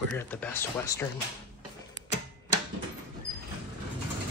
We're at the Best Western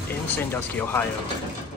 in Sandusky, Ohio.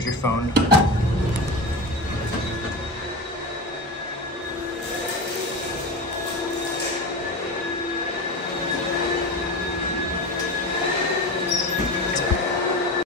Here's your phone.